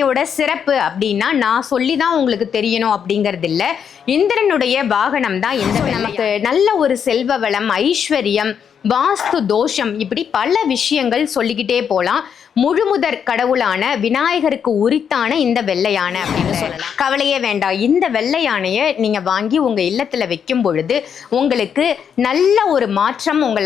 யானையோட சிறப்பு அப்படின்னா நான் சொல்லி தான் உங்களுக்கு தெரியணும் அப்படிங்கிறது இல்ல. இந்திரனுடைய வாகனம் தான் இந்த நமக்கு நல்ல ஒரு செல்வ வளம் ஐஸ்வர்யம் வாஸ்து தோஷம் இப்படி பல விஷயங்கள் சொல்லிக்கிட்டே போலாம். முழுமுதற் கடவுளான விநாயகருக்கு உரித்தான இந்த வெள்ளை யானை அப்படின்னு சொல்லலாம். கவலையே வேண்டாம். இந்த வெள்ளை யானையை நீங்க வாங்கி உங்க இல்லத்துல வைக்கும் பொழுது உங்களுக்கு நல்ல ஒரு மாற்றம் உங்க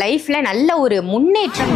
லைஃப்ல நல்ல ஒரு முன்னேற்றம்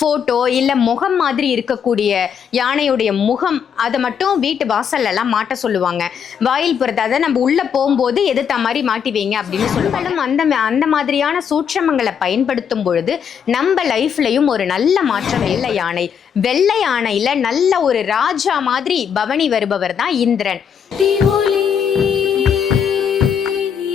போட்டோ இல்ல முகம் மாதிரி இருக்கக்கூடிய யானையுடைய முகம் அதை மட்டும் வீட்டு வாசல்ல எல்லாம் மாட்ட சொல்லுவாங்க. வாயில் புறத்தை அதை நம்ம உள்ள போகும்போது எதிர்த்த மாதிரி மாட்டி வைங்க அப்படின்னு சொல்லுவாங்க. அந்த அந்த மாதிரியான சூட்சமங்களை பயன்படுத்தும் பொழுது நம்ம லைஃப்லயும் ஒரு நல்ல மாற்றம் வெள்ளை யானை வெள்ளை யானையில நல்ல ஒரு ராஜா மாதிரி பவனி வருபவர் தான் இந்திரன்.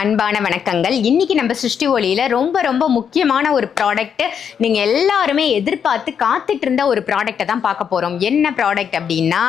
அன்பான வணக்கங்கள். இன்னைக்கு நம்ம சிருஷ்டி ஒளியில ரொம்ப ரொம்ப முக்கியமான ஒரு ப்ராடக்ட் நீங்க எல்லாருமே எதிர்பார்த்து காத்துட்டு இருந்த ஒரு ப்ராடக்ட்டை தான் பார்க்க போறோம். என்ன ப்ராடக்ட் அப்படின்னா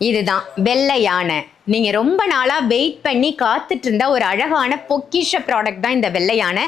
இதுதான். வெள்ளை யானை நீங்க ரொம்ப நாளா வெயிட் பண்ணி காத்துட்டு இருந்த ஒரு அழகான பொக்கிஷ ப்ராடக்ட் தான் இந்த வெள்ளை யானை.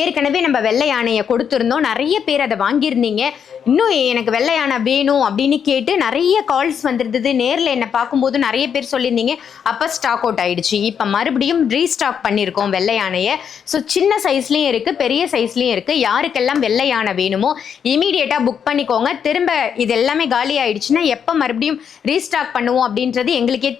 ஏற்கனவே நம்ம வெள்ளை யானையை கொடுத்துருந்தோம். நிறைய பேர் அதை வாங்கியிருந்தீங்க. இன்னும் எனக்கு வெள்ளை யானை வேணும் அப்படின்னு கேட்டு நிறைய கால்ஸ் வந்திருந்தது. நேரில் என்னை பார்க்கும்போது நிறைய பேர் சொல்லியிருந்தீங்க. அப்போ ஸ்டாக் அவுட் ஆயிடுச்சு. இப்போ மறுபடியும் ரீஸ்டாக் பண்ணியிருக்கோம் வெள்ளை யானையை. ஸோ சின்ன சைஸ்லேயும் இருக்குது பெரிய சைஸ்லேயும் இருக்குது யாருக்கெல்லாம் வெள்ளை யானை வேணுமோ இமீடியட்டாக புக் பண்ணிக்கோங்க. திரும்ப இது எல்லாமே காலி ஆயிடுச்சுன்னா எப்போ மறுபடியும் ரீஸ்டாக் பண்ணுவோம் அப்படின்றது எங்களுக்கே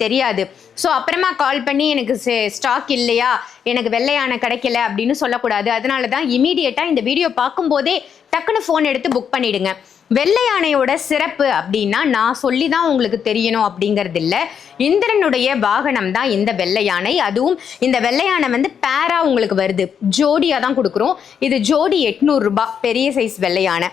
தெரியாது. ஸோ அப்புறமா கால் பண்ணி எனக்கு ஸ்டாக் இல்லையா? எனக்கு வெள்ளையான கிடைக்கல அப்படின்னு சொல்லக்கூடாது. அதனால தான் இமீடியட்டாக இந்த வீடியோ பார்க்கும்போதே டக்குன்னு ஃபோன் எடுத்து புக் பண்ணிடுங்க. வெள்ளை யானையோட சிறப்பு அப்படின்னா நான் சொல்லி தான் உங்களுக்கு தெரியணும் அப்படிங்கிறது இல்லை. இந்திரனுடைய வாகனம் தான் இந்த வெள்ளை யானை. அதுவும் இந்த வெள்ளை யானை வந்து பேரா உங்களுக்கு வருது. ஜோடியாக தான் கொடுக்குறோம். இது ஜோடி எட்நூறு ரூபாய். பெரிய சைஸ் வெள்ளை யானை.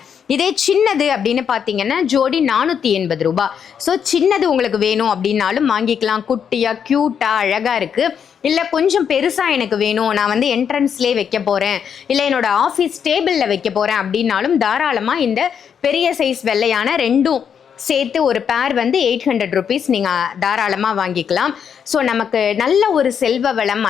இதே சின்னது அப்படின்னு பார்த்தீங்கன்னா ஜோடி நானூற்றி எண்பது ரூபாய் ஸோ சின்னது உங்களுக்கு வேணும் அப்படின்னாலும் வாங்கிக்கலாம். குட்டியாக க்யூட்டாக அழகாக இருக்குது இல்லை கொஞ்சம் பெருசாக எனக்கு வேணும். நான் வந்து என்ட்ரன்ஸ்லேயே வைக்க போகிறேன் இல்லை என்னோடய ஆஃபீஸ் டேபிளில் வைக்க போகிறேன் அப்படின்னாலும் தாராளமாக இந்த பெரிய சைஸ் வெள்ளையான ரெண்டும் சேர்த்து ஒரு பேர் வந்து எயிட் ஹண்ட்ரட் ருபீஸ் நீங்கள் தாராளமாக வாங்கிக்கலாம். ஸோ நமக்கு நல்ல ஒரு செல்வ வளம்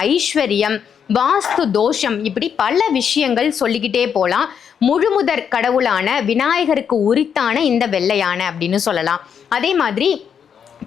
ஐஸ்வர்யம் வாஸ்து தோஷம் இப்படி பல விஷயங்கள் சொல்லிக்கிட்டே போகலாம் முழுமுதற் கடவுளான விநாயகருக்கு உரித்தான இந்த வெள்ளையான அப்படின்னு சொல்லலாம். அதே மாதிரி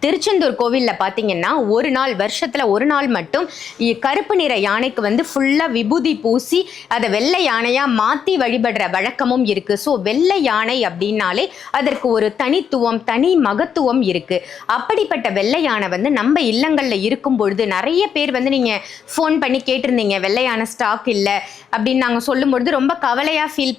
திருச்செந்தூர் கோவிலில் பார்த்தீங்கன்னா ஒரு நாள் வருஷத்தில் ஒரு நாள் மட்டும் இ- கருப்பு நிற யானைக்கு வந்து ஃபுல்லாக விபூதி பூசி அதை வெள்ளை யானையாக மாற்றி வழிபடுற வழக்கமும் இருக்குது ஸோ வெள்ளை யானை அப்படின்னாலே அதற்கு ஒரு தனித்துவம் தனி மகத்துவம் இருக்குது அப்படிப்பட்ட வெள்ளை யானை வந்து நம்ம இல்லங்களில் இருக்கும் பொழுது நிறைய பேர் வந்து நீங்கள் ஃபோன் பண்ணி கேட்டிருந்தீங்க வெள்ளை யானை ஸ்டாக் இல்லை அப்படின்னு நாங்கள் சொல்லும் பொழுது ரொம்ப கவலையாக ஃபீல்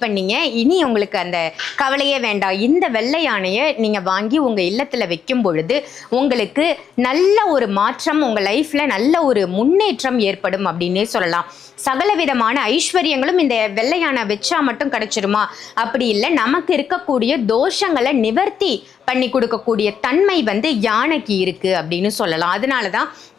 பண்ணீங்க. இனி உங்களுக்கு அந்த கவலையே வேண்டாம். இந்த வெள்ளை யானையை நீங்கள் வாங்கி உங்கள் இல்லத்தில் வைக்கும் பொழுது உங்களுக்கு நல்ல ஒரு மாற்றம் உங்கள் லைஃப்பில் நல்ல ஒரு முன்னேற்றம் ஏற்படும் அப்படின்னே சொல்லலாம். சகல விதமான ஐஸ்வர்யங்களும் இந்த வெள்ளையான வச்சா மட்டும் கிடைச்சிருமா? அப்படி இல்லை நமக்கு இருக்கக்கூடிய தோஷங்களை நிவர்த்தி பண்ணி கொடுக்கக்கூடிய தன்மை வந்து யானைக்கு இருக்கு அப்படின்னு சொல்லலாம். அதனால தான்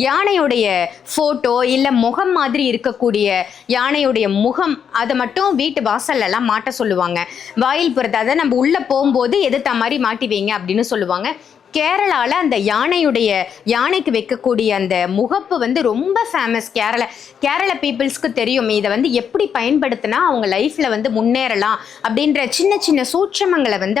யானையுடைய ஃபோட்டோ இல்லை முகம் மாதிரி இருக்கக்கூடிய யானையுடைய முகம் அதை மட்டும் வீட்டு வாசல்லலாம் மாட்ட சொல்லுவாங்க. வாயில் புறத்தை அதை நம்ம உள்ளே போகும்போது எதிர்த்த மாதிரி மாட்டி வைங்க அப்படின்னு சொல்லுவாங்க. கேரளாவில் அந்த யானையுடைய யானைக்கு வைக்கக்கூடிய அந்த முகப்பு வந்து ரொம்ப ஃபேமஸ் கேரளா கேரள பீப்புள்ஸ்க்கு தெரியும். இதை வந்து எப்படி பயன்படுத்தினா அவங்க லைஃப்பில் வந்து முன்னேறலாம் அப்படின்ற சின்ன சின்ன சூட்சமங்களை வந்து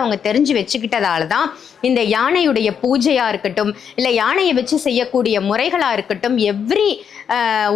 அவங்க தெரிஞ்சு வச்சுக்கிட்டதால தான் இந்த யானையுடைய பூஜையாக இருக்கட்டும் இல்லை யானையை வச்சு செய்யக்கூடிய முறைகளாக இருக்கட்டும் எவ்ரி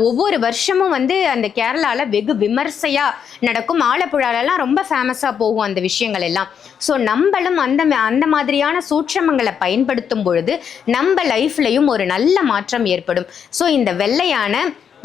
ஒவ்வொரு வருஷமும் வந்து அந்த கேரளாவில் வெகு விமர்சையாக நடக்கும். ஆலப்புழாலெல்லாம் ரொம்ப ஃபேமஸாக போகும் அந்த விஷயங்கள் எல்லாம். ஸோ நம்மளும் அந்த அந்த மாதிரியான சூட்சமங்களை பயன் பயன்படுத்தும் பொழுது நம்ம லைஃப்லையும் ஒரு நல்ல மாற்றம் ஏற்படும். ஸோ இந்த வெள்ளையான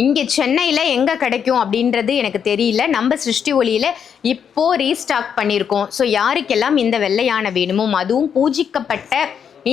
இங்கே சென்னையில் எங்கே கிடைக்கும் அப்படின்றது எனக்கு தெரியல. நம்ம சிருஷ்டி ஒளியில் இப்போது ரீஸ்டாக் பண்ணியிருக்கோம். ஸோ யாருக்கெல்லாம் இந்த வெள்ளையான வேணுமோ அதுவும் பூஜிக்கப்பட்ட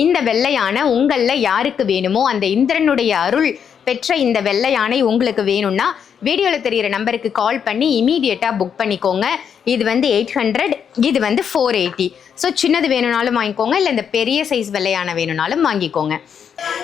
இந்த வெள்ளையான உங்களில் யாருக்கு வேணுமோ அந்த இந்திரனுடைய அருள் பெற்ற இந்த வெள்ளை யானை உங்களுக்கு வேணும்னா வீடியோவில் தெரியிற நம்பருக்கு கால் பண்ணி இமீடியட்டாக புக் பண்ணிக்கோங்க. இது வந்து எயிட் ஹண்ட்ரட் இது வந்து ஃபோர் எயிட்டி ஸோ சின்னது வேணும்னாலும் வாங்கிக்கோங்க இல்லை இந்த பெரிய சைஸ் விலையான வேணும்னாலும் வாங்கிக்கோங்க.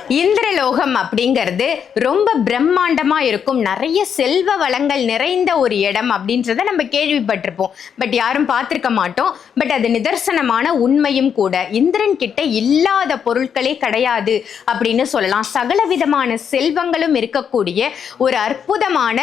இந்திரலோகம் அப்படிங்கிறது ரொம்ப பிரம்மாண்டமா இருக்கும். நிறைய செல்வ வளங்கள் நிறைந்த ஒரு இடம் அப்படின்றத நம்ம கேள்விப்பட்டிருப்போம். பட் யாரும் பார்த்துருக்க மாட்டோம். பட் அது நிதர்சனமான உண்மையும் கூட. இந்திரன் கிட்ட இல்லாத பொருட்களே கிடையாது அப்படின்னு சொல்லலாம். சகல விதமான செல்வங்களும் இருக்கக்கூடிய ஒரு அற்புதமான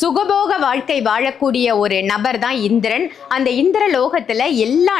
சுகபோக வாழ்க்கை வாழக்கூடிய ஒரு நபர் தான் இந்திரன். அந்த இந்திர லோகத்துல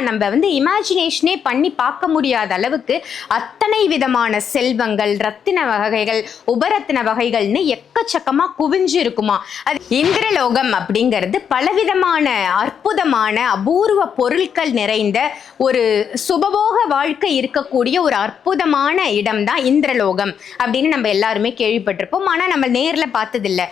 நம்ம வந்து இமேஜினேஷனே பண்ணி பார்க்க முடியாத அளவுக்கு அத்தனை விதமான செல்வம் செல்வங்கள் ரத்தின வகைகள் உபரத்தின வகைகள்னு எக்கச்சக்கமா குவிஞ்சு இருக்குமா அது இந்திரலோகம் அப்படிங்கிறது பலவிதமான அற்புதமான அபூர்வ பொருட்கள் நிறைந்த ஒரு சுபபோக வாழ்க்கை இருக்கக்கூடிய ஒரு அற்புதமான இடம் தான் இந்திரலோகம் அப்படின்னு நம்ம எல்லாருமே கேள்விப்பட்டிருப்போம். ஆனால் நம்ம நேரில் பார்த்ததில்ல.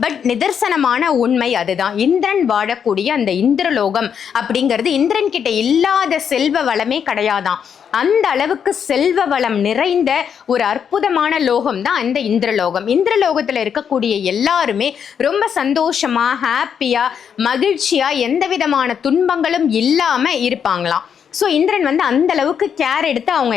பட் நிதர்சனமான உண்மை அதுதான். இந்திரன் வாழக்கூடிய அந்த இந்திரலோகம் அப்படிங்கிறது இந்திரன் கிட்ட இல்லாத செல்வ வளமே கிடையாதான். அந்த அளவுக்கு செல்வ வளம் நிறைந்த ஒரு அற்புதமான லோகம் தான் அந்த இந்திரலோகம். இந்திரலோகத்தில் இருக்கக்கூடிய எல்லாருமே ரொம்ப சந்தோஷமா ஹாப்பியாக மகிழ்ச்சியாக எந்த விதமான துன்பங்களும் இல்லாமல் இருப்பாங்களாம். ஸோ இந்திரன் வந்து அந்த அளவுக்கு கேர் எடுத்து அவங்க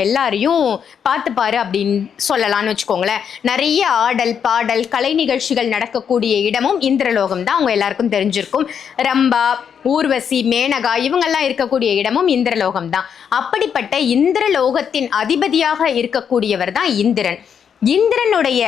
எல்லாரையும் பார்த்துப்பாரு அப்படின்னு சொல்லலாம்னு வச்சுக்கோங்களேன். நிறைய ஆடல் பாடல் கலை நிகழ்ச்சிகள் நடக்கக்கூடிய இடமும் இந்திரலோகம் தான். அவங்க எல்லாருக்கும் தெரிஞ்சிருக்கும். ரம்பா ஊர்வசி மேனகா இவங்கெல்லாம் இருக்கக்கூடிய இடமும் இந்திரலோகம் தான். அப்படிப்பட்ட இந்திரலோகத்தின் அதிபதியாக இருக்கக்கூடியவர் தான் இந்திரன். இந்திரனுடைய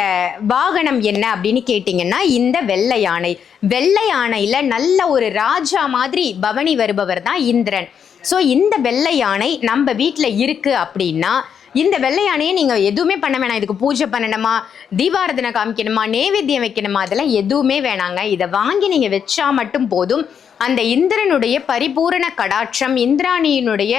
வாகனம் என்ன அப்படின்னு கேட்டிங்கன்னா இந்த வெள்ளை யானை. வெள்ளை யானையில் நல்ல ஒரு ராஜா மாதிரி பவனி வருபவர் தான் இந்திரன். ஸோ இந்த வெள்ளை யானை நம்ம வீட்டில் இருக்குது அப்படின்னா இந்த வெள்ளை யானையை நீங்கள் எதுவுமே பண்ண வேணாம். இதுக்கு பூஜை பண்ணணுமா? தீபாரதனை காமிக்கணுமா? நேவேத்தியம் வைக்கணுமா? அதெல்லாம் எதுவுமே வேணாங்க. இதை வாங்கி நீங்கள் வச்சா மட்டும் போதும். அந்த இந்திரனுடைய பரிபூரண கடாட்சம் இந்திராணியினுடைய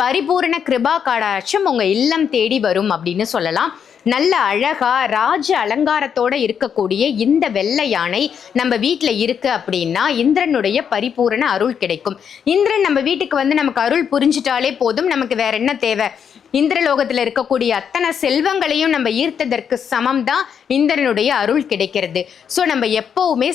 பரிபூரண கிருபா கடாட்சம் உங்கள் இல்லம் தேடி வரும் அப்படின்னு சொல்லலாம். நல்ல அழகா ராஜ அலங்காரத்தோட இருக்கக்கூடிய இந்த வெள்ளை யானை நம்ம வீட்டில் இருக்கு அப்படின்னா இந்திரனுடைய பரிபூரண அருள் கிடைக்கும். இந்திரன் நம்ம வீட்டுக்கு வந்து நமக்கு அருள் புரிஞ்சிட்டாலே போதும் நமக்கு வேற என்ன தேவை? இந்திரலோகத்தில் இருக்கக்கூடிய அத்தனை செல்வங்களையும் நம்ம ஈர்த்ததற்கு சமம் தான் இந்திரனுடைய அருள் கிடைக்கிறது. ஸோ நம்ம எப்போவுமே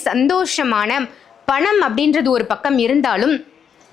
சந்தோஷமான பணம் அப்படின்றது ஒரு பக்கம் இருந்தாலும்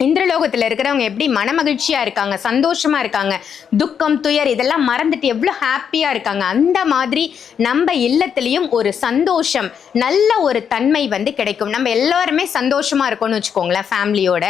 இந்திரலோகத்தில் இருக்கிறவங்க எப்படி மனமகிழ்ச்சியாக இருக்காங்க சந்தோஷமாக இருக்காங்க துக்கம் துயர் இதெல்லாம் மறந்துட்டு எவ்வளோ ஹாப்பியாக இருக்காங்க. அந்த மாதிரி நம்ம இல்லத்துலேயும் ஒரு சந்தோஷம் நல்ல ஒரு தன்மை வந்து கிடைக்கும். நம்ம எல்லாருமே சந்தோஷமாக இருக்கோம்னு வச்சுக்கோங்களேன் ஃபேமிலியோட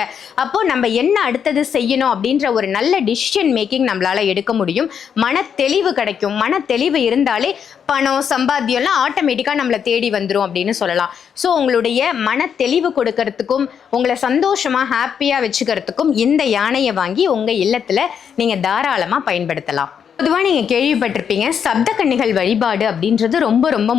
அப்போது நம்ம என்ன அடுத்தது செய்யணும் அப்படின்ற ஒரு நல்ல டிசிஷன் மேக்கிங் நம்மளால் எடுக்க முடியும். மன தெளிவு கிடைக்கும். மன தெளிவு இருந்தாலே பணம் சம்பாத்தியம்லாம் ஆட்டோமேட்டிக்காக நம்மளை தேடி வந்துடும் அப்படின்னு சொல்லலாம். ஸோ உங்களுடைய மன தெளிவு கொடுக்கறதுக்கும் உங்களை சந்தோஷமாக ஹாப்பியாக வச்சுக்கிறதுக்கும் இந்த யானையை வாங்கி உங்கள் இல்லத்தில் நீங்கள் தாராளமாக பயன்படுத்தலாம். பொதுவாக நீங்கள் கேள்விப்பட்டிருப்பீங்க சப்த கன்னிகள் வழிபாடு அப்படின்றது ரொம்ப ரொம்ப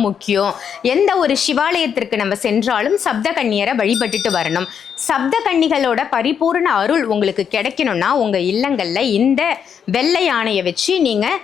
முக்கியம். எந்த ஒரு சிவாலயத்திற்கு நம்ம சென்றாலும் சப்த கன்னியரை வழிபட்டுட்டு வரணும். சப்த கன்னிகளோட பரிபூர்ண அருள் உங்களுக்கு கிடைக்கணும்னா உங்கள் இல்லங்களில் இந்த வெள்ளை யானையை வச்சு நீங்கள்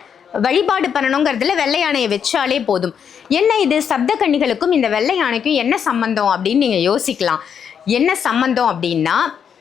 வழிபாடு பண்ணணுங்கிறதுல வெள்ளை யானையை வச்சாலே போதும். என்ன இது? சப்த கன்னிகளுக்கும் இந்த வெள்ளை யானைக்கும் என்ன சம்பந்தம் அப்படின்னு நீங்கள் யோசிக்கலாம். என்ன சம்பந்தம் அப்படின்னா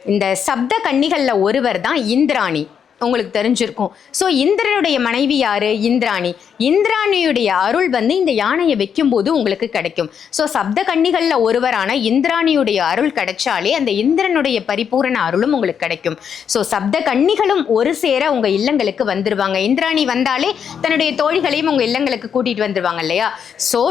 இந்த சப்த கன்னிகளில் ஒருவர் தான் இந்திராணி. உங்களுக்கு தெரிஞ்சிருக்கும். ஸோ இந்திரனுடைய மனைவி யாரு? இந்திராணி. இந்திராணியுடைய அருள் வந்து இந்த யானையை வைக்கும்போது உங்களுக்கு கிடைக்கும். ஸோ சப்த கன்னிகளில் ஒருவரான இந்திராணியுடைய அருள் கிடைச்சாலே அந்த இந்திரனுடைய பரிபூரண அருளும் உங்களுக்கு கிடைக்கும். ஸோ சப்த கன்னிகளும் ஒரு சேர உங்க இல்லங்களுக்கு வந்துருவாங்க. இந்திராணி வந்தாலே தன்னுடைய தோழிகளையும் உங்க இல்லங்களுக்கு கூட்டிட்டு வந்துருவாங்க இல்லையா? ஸோ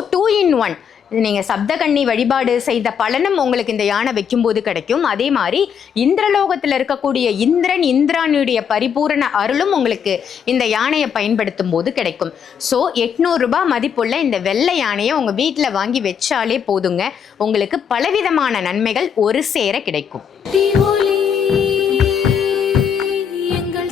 டூ இன் ஒன் நீங்கள் சப்தகன்னி வழிபாடு செய்த பலனும் உங்களுக்கு இந்த யானை வைக்கும்போது கிடைக்கும். அதே மாதிரி இந்திரலோகத்தில் இருக்கக்கூடிய இந்திரன் இந்திராணியுடைய பரிபூரண அருளும் உங்களுக்கு இந்த யானையை பயன்படுத்தும் போது கிடைக்கும். ஸோ எட்நூறுரூபா மதிப்புள்ள இந்த வெள்ளை யானையை உங்கள் வீட்டில் வாங்கி வச்சாலே போதுங்க. உங்களுக்கு பலவிதமான நன்மைகள் ஒரு சேர கிடைக்கும். டி